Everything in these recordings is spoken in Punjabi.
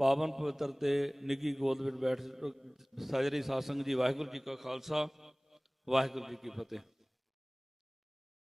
ਪਾਵਨ ਪਵਿੱਤਰ ਤੇ ਨਿੱਗੀ ਗੋਦ ਵਿੱਚ ਬੈਠ ਸਾਜਰੀ ਸਾਸੰਗ ਜੀ, ਵਾਹਿਗੁਰੂ ਜੀ ਕਾ ਖਾਲਸਾ, ਵਾਹਿਗੁਰੂ ਜੀ ਕੀ ਫਤਿਹ।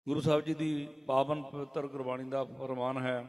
ਗੁਰੂ ਸਾਹਿਬ ਜੀ ਦੀ ਪਾਵਨ ਪਵਿੱਤਰ ਗੁਰਬਾਣੀ ਦਾ ਫਰਮਾਨ ਹੈ,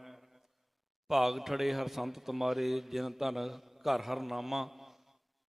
ਭਾਗ ਠੜੇ ਹਰ ਸੰਤ ਤੁਮਾਰੇ, ਜਿਨ ਧਨ ਘਰ ਹਰ ਨਾਮਾ,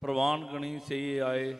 ਪ੍ਰਵਾਨ ਗਣੀ ਸਈ ਆਏ,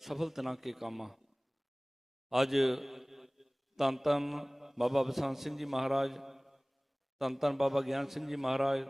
ਸਫਲ ਤਨਾ ਕੇ ਕਾਮਾ। ਅੱਜ ਧੰਨ ਧੰਨ ਬਾਬਾ ਬਸੰਤ ਸਿੰਘ ਜੀ ਮਹਾਰਾਜ ਧੰਨ ਧੰਨ ਬਾਬਾ ਗਿਆਨ ਸਿੰਘ ਜੀ ਮਹਾਰਾਜ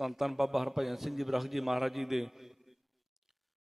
ਧੰਨ ਧੰਨ ਬਾਬਾ ਹਰਭਜਨ ਸਿੰਘ ਜੀ, ਬਰਖ ਜੀ ਮਹਾਰਾਜ ਜੀ ਦੇ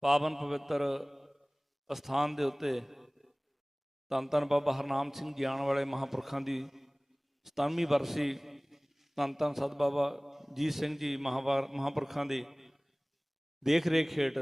ਪਾਵਨ ਪਵਿੱਤਰ ਅਸਥਾਨ ਦੇ ਉੱਤੇ ਧੰਨ ਧੰਨ ਬਾਬਾ ਹਰਨਾਮ ਸਿੰਘ ਜੀ ਆਉਣ ਵਾਲੇ ਮਹਾਂਪੁਰਖਾਂ ਦੀ 97ਵੀਂ ਵਰਸੀ ਧੰਨ ਧੰਨ ਸਤ ਬਾਬਾ ਜੀਤ ਸਿੰਘ ਜੀ ਮਹਾਂਵਾਰ, ਮਹਾਂਪੁਰਖਾਂ ਦੀ ਦੇਖ ਰੇਖ ਹੇਠ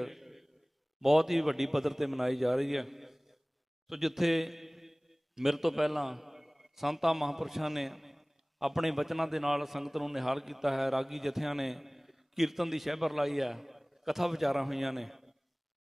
ਬਹੁਤ ਹੀ ਵੱਡੀ ਪੱਧਰ ਤੇ ਮਨਾਈ ਜਾ ਰਹੀ ਹੈ। ਸੋ ਜਿੱਥੇ ਮੇਰੇ ਤੋਂ ਪਹਿਲਾਂ ਸੰਤਾਂ ਮਹਾਂਪੁਰਸ਼ਾਂ ਨੇ ਆਪਣੇ ਬਚਨਾਂ ਦੇ ਨਾਲ ਸੰਗਤ ਨੂੰ ਨਿਹਾਲ ਕੀਤਾ ਹੈ। ਰਾਗੀ ਜਥਿਆਂ ਨੇ ਕੀਰਤਨ ਦੀ ਸ਼ਹਿਬਰ ਲਾਈ ਹੈ। ਕਥਾ ਵਿਚਾਰਾਂ ਹੋਈਆਂ ਨੇ।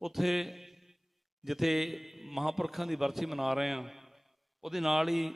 ਉੱਥੇ ਜਿੱਥੇ ਮਹਾਂਪੁਰਖਾਂ ਦੀ ਵਰਸੀ ਮਨਾ ਰਹੇ ਆ ਉਹਦੇ ਨਾਲ ਹੀ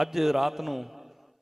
ਅੱਜ ਰਾਤ ਨੂੰ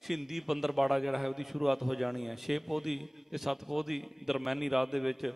ਸ਼ਿੰਦੀ ਪੰਦਰਬਾੜਾ ਜਿਹੜਾ ਹੈ, ਉਹਦੀ ਸ਼ੁਰੂਆਤ ਹੋ ਜਾਣੀ ਹੈ। 6 ਪੋਹ ਦੀ ਤੇ 7 ਪੋਹ ਦੀ ਦਰਮਿਆਨੀ ਰਾਤ ਦੇ ਵਿੱਚ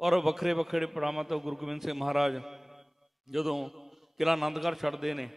ਔਰ ਵੱਖਰੇ ਵੱਖਰੇ ਪੜਾਵਾਂ ਤੋਂ ਗੁਰੂ ਗੋਬਿੰਦ ਸਿੰਘ ਮਹਾਰਾਜ ਜਦੋਂ ਕਿਲਾ ਆਨੰਦਗੜ੍ਹ ਛੱਡਦੇ ਨੇ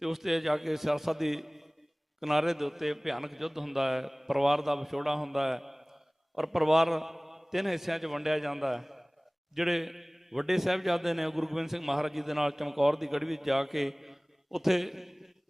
ਤੇ ਉਸ ਤੇ ਜਾ ਕੇ ਸਿਆਸਤ ਦੀ ਕਿਨਾਰੇ ਦੇ ਉੱਤੇ ਭਿਆਨਕ ਯੁੱਧ ਹੁੰਦਾ ਹੈ, ਪਰਿਵਾਰ ਦਾ ਵਿਛੋੜਾ ਹੁੰਦਾ ਹੈ ਔਰ ਪਰਿਵਾਰ ਤਿੰਨ ਹਿੱਸਿਆਂ 'ਚ ਵੰਡਿਆ ਜਾਂਦਾ ਹੈ। ਜਿਹੜੇ ਵੱਡੇ ਸਾਹਿਬਜ਼ਾਦੇ ਨੇ ਗੁਰੂ ਗੋਬਿੰਦ ਸਿੰਘ ਮਹਾਰਾਜ ਜੀ ਦੇ ਨਾਲ ਚਮਕੌਰ ਦੀ ਗੜ੍ਹ ਵਿੱਚ ਜਾ ਕੇ ਉੱਥੇ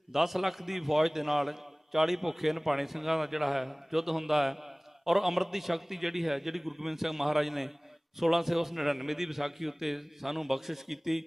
10 ਲੱਖ ਦੀ ਫੌਜ ਦੇ ਨਾਲ 40 ਭੁੱਖੇ ਨਪਾਣੇ ਸਿੰਘਾਂ ਦਾ ਜਿਹੜਾ ਹੈ ਯੁੱਧ ਹੁੰਦਾ ਹੈ ਔਰ ਅੰਮ੍ਰਿਤ ਦੀ ਸ਼ਕਤੀ ਜਿਹੜੀ ਹੈ, ਜਿਹੜੀ ਗੁਰੂ ਗੋਬਿੰਦ ਸਿੰਘ ਮਹਾਰਾਜ ਨੇ 1699 ਦੀ ਵਿਸਾਖੀ ਉੱਤੇ ਸਾਨੂੰ ਬਖਸ਼ਿਸ਼ ਕੀਤੀ,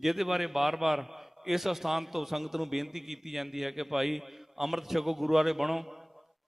ਜਿਹਦੇ ਬਾਰੇ ਬਾਰ-ਬਾਰ ਇਸ ਸਥਾਨ ਤੋਂ ਸੰਗਤ ਨੂੰ ਬੇਨਤੀ ਕੀਤੀ ਜਾਂਦੀ ਹੈ ਕਿ ਭਾਈ ਅੰਮ੍ਰਿਤ ਛਕੋ ਗੁਰੂ ਬਣੋ।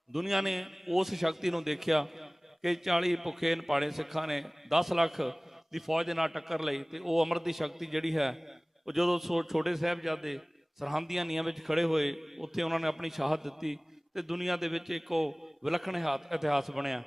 ਦੁਨੀਆ ਨੇ ਉਸ ਸ਼ਕਤੀ ਨੂੰ ਦੇਖਿਆ ਕਿ 40 ਭੁੱਖੇ ਨਪਾੜੇ ਸਿੱਖਾਂ ਨੇ 10 ਲੱਖ ਦੀ ਫੌਜ ਦੇ ਨਾਲ ਟੱਕਰ ਲਈ ਤੇ ਉਹ ਅੰਮ੍ਰਿਤ ਦੀ ਸ਼ਕਤੀ ਜਿਹੜੀ ਹੈ ਉਹ ਜਦੋਂ ਸੋ- ਛੋਟੇ ਸਾਹਿਬਜ਼ਾਦੇ ਸਰਹੰਦੀਆਂ ਨੀਆਂ ਵਿੱਚ ਖੜੇ ਹੋਏ ਉੱਥੇ ਉਹਨਾਂ ਨੇ ਆਪਣੀ ਸ਼ਹਾਦਤ ਦਿੱਤੀ ਤੇ ਦੁਨੀਆ ਦੇ ਵਿੱਚ ਇੱਕ ਉਹ ਵਿਲੱਖਣ ਇਹਾ- ਇਤਿਹਾਸ ਬਣਿਆ।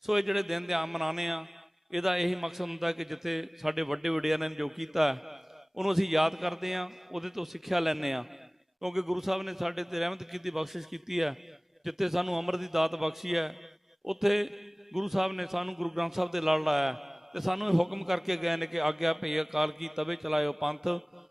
ਸੋ ਇਹ ਜਿਹੜੇ ਦਿਨ ਦੇ ਆਮ ਮਨਾਉਂਦੇ ਆ ਇਹਦਾ ਇਹੀ ਮਕਸਦ ਹੁੰਦਾ ਕਿ ਜਿੱਥੇ ਸਾਡੇ ਵੱਡੇ ਵਡਿਆਂ ਨੇ ਜੋ ਕੀਤਾ ਹੈ, ਉਹਨੂੰ ਅਸੀਂ ਯਾਦ ਕਰਦੇ ਆ ਉਹਦੇ ਤੋਂ ਸਿੱਖਿਆ ਲੈਂਦੇ ਆ ਕਿਉਂਕਿ ਗੁਰੂ ਸਾਹਿਬ ਨੇ ਸਾਡੇ ਤੇ ਰਹਿਮਤ ਕੀਤੀ, ਬਖਸ਼ਿਸ਼ ਕੀਤੀ ਹੈ। ਜਿੱਥੇ ਸਾਨੂੰ ਅੰਮ੍ਰਿਤ ਦੀ ਦਾਤ ਬਖਸ਼ੀ ਹੈ, ਉੱਥੇ ਗੁਰੂ ਸਾਹਿਬ ਨੇ ਸਾਨੂੰ ਗੁਰੂ ਗ੍ਰੰਥ ਸਾਹਿਬ ਦੇ ਲੜ ਲਾਇਆ। ਤੇ ਸਾਨੂੰ ਇਹ ਹੁਕਮ ਕਰਕੇ ਗਏ ਨੇ ਕਿ ਆਗਿਆ ਭਈ ਅਕਾਲ ਕੀ ਤਵੇ ਚਲਾਇਓ ਪੰਥ,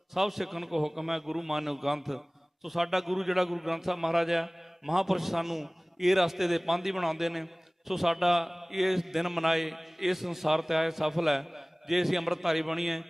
ਸਭ ਸਿੱਖਣ ਕੋ ਹੁਕਮ ਹੈ ਗੁਰੂ ਮਾਨਿਓ ਗ੍ਰੰਥ। ਸੋ ਸਾਡਾ ਗੁਰੂ ਜਿਹੜਾ ਗੁਰੂ ਗ੍ਰੰਥ ਸਾਹਿਬ ਮਹਾਰਾਜ ਹੈ, ਮਹਾਪੁਰਸ਼ ਸਾਨੂੰ ਇਹ ਰਸਤੇ ਦੇ ਪੰਥ ਹੀ ਬਣਾਉਂਦੇ ਨੇ। ਸੋ ਸਾਡਾ ਇਹ ਦਿਨ ਮਨਾਏ, ਇਹ ਸੰਸਾਰ ਤੇ ਆਏ ਸਫਲ ਹੈ। ਜੇ ਅਸੀਂ ਅੰਮ੍ਰਿਤਧਾਰੀ ਬਣੀਏ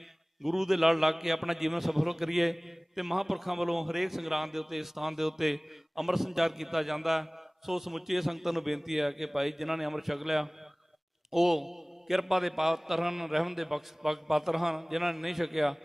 ਗੁਰੂ ਦੇ ਲੜ ਲੱਗ ਕੇ ਆਪਣਾ ਜੀਵਨ ਸਫਲ ਕਰੀਏ ਤੇ ਮਹਾਪੁਰਖਾਂ ਵੱਲੋਂ ਹਰੇਕ ਸੰਗਰਾਂਦ ਦੇ ਉੱਤੇ, ਸਥਾਨ ਦੇ ਉੱਤੇ ਅੰਮ੍ਰਿਤ ਸੰਚਾਰ ਕੀਤਾ ਜਾਂਦਾ ਹੈ। ਸੋ ਸਮੁੱਚੀ ਸੰਗਤਾਂ ਨੂੰ ਬੇਨਤੀ ਹੈ ਕਿ ਭਾਈ ਜਿਨ੍ਹਾਂ ਨੇ ਅੰਮ੍ਰਿਤ ਛਕ ਲਿਆ, ਉਹ ਕਿਰਪਾ ਦੇ ਪਾਤਰ ਹਨ, ਰਹਿਮ ਦੇ ਬਖਸ਼ ਪਾ- ਪਾਤਰ ਹਨ, ਜਿਨ੍ਹਾਂ ਨੇ ਨਹੀਂ ਛਕਿਆ,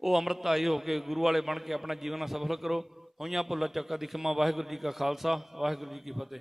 ਉਹ ਅੰਮ੍ਰਿਤਧਾਰੀ ਹੋ ਕੇ ਗੁਰੂ ਵਾਲੇ ਬਣ ਕੇ ਆਪਣਾ ਜੀਵਨ ਸਫਲ ਕਰੋ ਹੋਈਆਂ ਭੁੱਲਾਂ, ਚੱਕਾ ਦੀ ਖਿਮਾ, ਵਾਹਿਗੁਰੂ ਜੀ ਕਾ ਖਾਲਸਾ, ਵਾਹਿਗੁਰੂ ਜੀ ਕੀ ਫਤਿਹ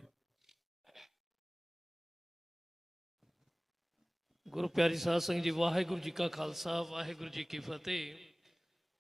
ਗੁਰੂ ਪਿਆਰੀ ਸਾਧ ਸੰਗਤ ਜੀ, ਵਾਹਿਗੁਰੂ ਜੀ ਕਾ ਖਾਲਸਾ, ਵਾਹਿਗੁਰੂ ਜੀ ਕੀ ਫਤਿਹ।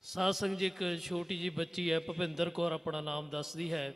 ਸਾਧ ਸੰਗਤ ਜੀ, ਇੱਕ ਛੋਟੀ ਜੀ ਬੱਚੀ ਹੈ, ਭੁਪਿੰਦਰ ਕੌਰ ਆਪਣਾ ਨਾਮ ਦੱਸਦੀ ਹੈ।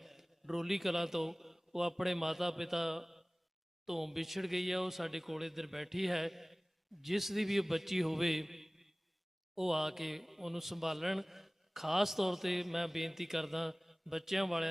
ਡਰੋਲੀ ਕਲਾ ਤੋਂ ਉਹ ਆਪਣੇ ਮਾਤਾ ਪਿਤਾ ਤੋਂ ਵਿਛੜ ਗਈ ਹੈ, ਉਹ ਸਾਡੇ ਕੋਲ ਇੱਧਰ ਬੈਠੀ ਹੈ। ਜਿਸ ਦੀ ਵੀ ਉਹ ਬੱਚੀ ਹੋਵੇ, ਉਹ ਆ ਕੇ ਉਹਨੂੰ ਸੰਭਾਲਣ। ਖਾਸ ਤੌਰ ਤੇ ਮੈਂ ਬੇਨਤੀ ਕਰਦਾ ਬੱਚਿਆਂ ਵਾਲਿਆਂ